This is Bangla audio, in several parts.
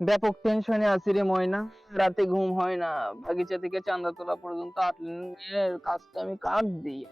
ব্যাপক টেনশনে আছি রে ময়না। রাতে ঘুম হয় না। বাগিচা থেকে চান্দা তোলা পর্যন্ত আটলেনের কাজটা আমি কাট দিই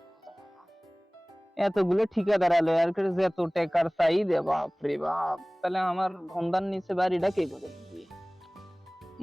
এতগুলো ঠিকাদার আলো আর করে যে এত টাকার চাই দে বাপ রে বাপ। তাহলে আমার ধন্দার নিচে বাড়িটা কে করে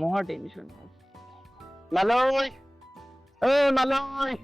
মহা টেনশন মালয়! ও মালয়!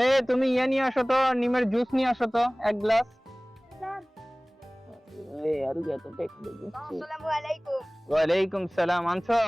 এ তুমি ইয়ে নিয়ে আসো তো নিমের জুস নিয়ে আসো তো এক গ্লাস এ আর টাকা দিচ্ছি আসসালামু আলাইকুম। ওয়ালাইকুম সালাম আনছো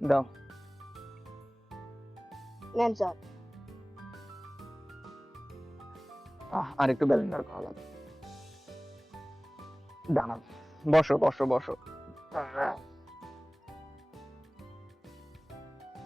দাও। নেন স্যার। আহ, আর একটু ব্যালেন্ডার খাওয়া লাগবে। দাঁড়াও। বসো বসো বসো।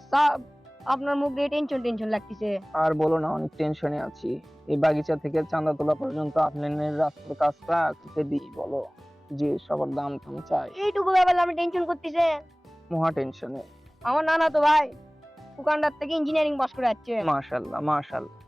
স্যার। আপনার মুখ দিয়ে টেনশন টেনশন লাগতেছে। আর বলো না অনেক টেনশনে আছি। এই বাগিচা থেকে চাঁদা তোলা পর্যন্ত আপনার রাস্তার কাজটা করতে দিই বলো। যে সবার দাম টাম চাই। এইটুকু ব্যাপারে আপনি টেনশন করতেছে। মহা টেনশনে আমার নানা তো ভাই দোকানদার থেকে ইঞ্জিনিয়ারিং পাস করে যাচ্ছে। মাশাল্লাহ মাশাল্লাহ।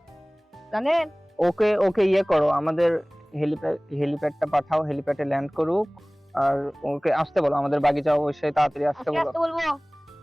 জানেন? ওকে ওকে ইয়ে করো আমাদের হেলিপ্যাড হেলিপ্যাডটা পাঠাও হেলিপ্যাডে ল্যান্ড করুক। আর ওকে আসতে বলো আমাদের বাগিচা অবশ্যই তাড়াতাড়ি আসতে বলো। আসতে বলব?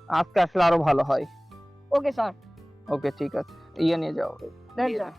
আজকে আসলে আরও ভালো হয়। ওকে স্যার ওকে ঠিক আছে। ইয়ে নিয়ে যাও। দেন স্যার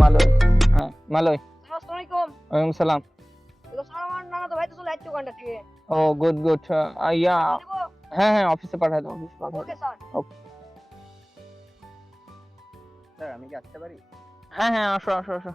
মালয়। হ্যাঁ মালয়। আসসালামু আলাইকুম ওয়ালাইকুম সালাম। ও গুড গুড ইয়া হ্যাঁ হ্যাঁ অফিসে পাঠাই দাও অফিসে পাঠাই ওকে স্যার স্যার আমি কি আসতে পারি? হ্যাঁ হ্যাঁ আসো আসো আসো।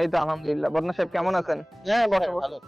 এই তো আলহামদুলিল্লাহ। বদনা সাহেব কেমন আছেন? হ্যাঁ বসো বসো। ভালো।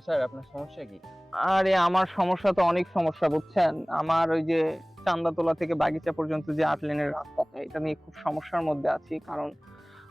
স্যার আপনার সমস্যা কি? আরে আমার সমস্যা তো অনেক সমস্যা বুঝছেন? আমার ওই যে চান্দাতলা থেকে বাগিচা পর্যন্ত যে আট লেনের রাস্তাটা এটা নিয়ে খুব সমস্যার মধ্যে আছি। কারণ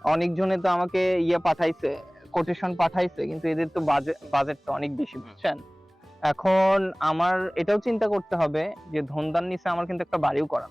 অনেকজনে তো আমাকে ইয়ে পাঠাইছে কোটেশন পাঠাইছে কিন্তু এদের তো বাজেট বাজেটটা অনেক বেশি বুঝছেন? এখন আমার এটাও চিন্তা করতে হবে যে ধন্দার নিচে আমার কিন্তু একটা বাড়িও করা।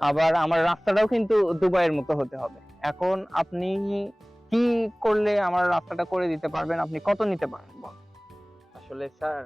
আবার আমার রাস্তাটাও কিন্তু দুবাইয়ের মতো হতে হবে। এখন আপনি কি করলে আমার রাস্তাটা করে দিতে পারবেন? আপনি কত নিতে পারবেন আসলে স্যার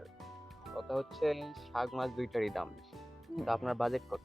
কথা হচ্ছে শাক মাছ দুইটারই দাম বেশি। তো আপনার বাজেট কত?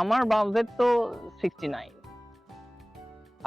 আমার বাজেট তো সিক্সটি নাইন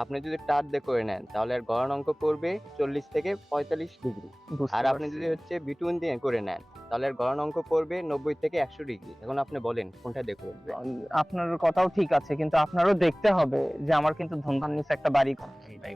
আপনি যদি টার দিয়ে করে নেন তাহলে আর গড়ান অঙ্ক পড়বে চল্লিশ থেকে পঁয়তাল্লিশ ডিগ্রি। আর আপনি যদি হচ্ছে বিটুন দিয়ে করে নেন তাহলে গড়ান অঙ্ক পড়বে নব্বই থেকে একশো ডিগ্রি। এখন আপনি বলেন কোনটা করবেন আপনার কথাও ঠিক আছে কিন্তু আপনারও দেখতে হবে যে আমার কিন্তু ধন্দার নিচে একটা বাড়ি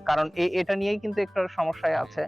কারণ এটা নিয়েই কিন্তু একটা সমস্যায় আছে।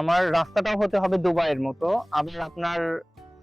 আমার রাস্তাটাও হতে হবে দুবাইয়ের মতো। আবার আপনার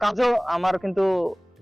কাজও আমার কিন্তু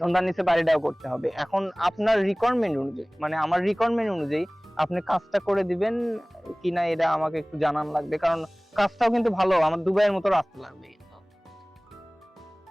ধন্দার নিচে বাড়িটাও করতে হবে। এখন আপনার রিকোয়ারমেন্ট অনুযায়ী মানে আমার রিকোয়ারমেন্ট অনুযায়ী আপনি কাজটা করে দিবেন কিনা এটা আমাকে একটু জানান লাগবে। কারণ কাজটাও কিন্তু ভালো আমার দুবাইয়ের মতো রাস্তা লাগবে।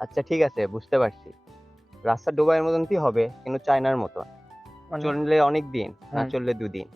আচ্ছা ঠিক আছে বুঝতে পারছি। রাস্তা ডুবাইয়ের মতন কি হবে কিন্তু চায়নার মতন। মানে- চললে অনেক দিন না হ্যাঁ। চললে দুদিন।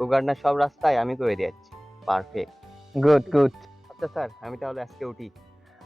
উগান্ডার সব রাস্তায় আমি করে দিচ্ছি পারফেক্ট গুড গুড আচ্ছা স্যার আমি তাহলে আজকে উঠি।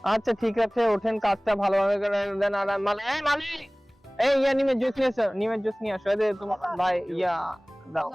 আচ্ছা ঠিক আছে ওঠেন কাজটা ভালোভাবে করে দেন আর মাল এই মালিক! এই ইয়া নিমের জুস নিয়ে এসো নিমের জুস নিয়ে আসো এই যে তোমার ভাই ইয়া দাও।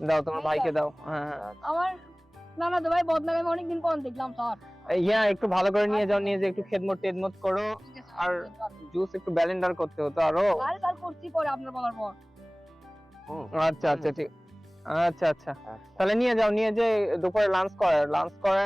দাও। তোমার ভাইকে দাও হ্যাঁ হ্যাঁ। আমার নানা তো ভাই বদনামে আমি অনেকদিন পর দেখলাম স্যার ইয়া একটু ভালো করে নিয়ে যাও নিয়ে যে একটু খেদমত টেদমত করো। আর জুস একটু ব্যালেন্ডার করতে হতো আরও। আরে স্যার করছি পরে আপনার বলার পর। আচ্ছা আচ্ছা ঠিক আচ্ছা আচ্ছা। আচ্ছা। তাহলে নিয়ে যাও নিয়ে যে দুপুরে লাঞ্চ করে লাঞ্চ করে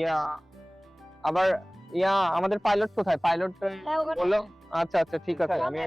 ইয়া আবার ইয়া আমাদের পাইলট কোথায়? পাইলট হ্যাঁ বলল? আচ্ছা আচ্ছা ঠিক আছে। আমি।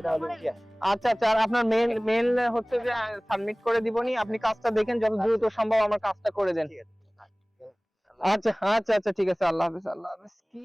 আচ্ছা আচ্ছা আর আপনার মেল মেল হচ্ছে যে সাবমিট করে দিবনি। আপনি কাজটা দেখেন যত দ্রুত সম্ভব আমার কাজটা করে দেন। ঠিক আছে। আচ্ছা আচ্ছা আচ্ছা ঠিক আছে আল্লাহ হাফেজ আল্লাহ হাফেজ। কি